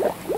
Yeah.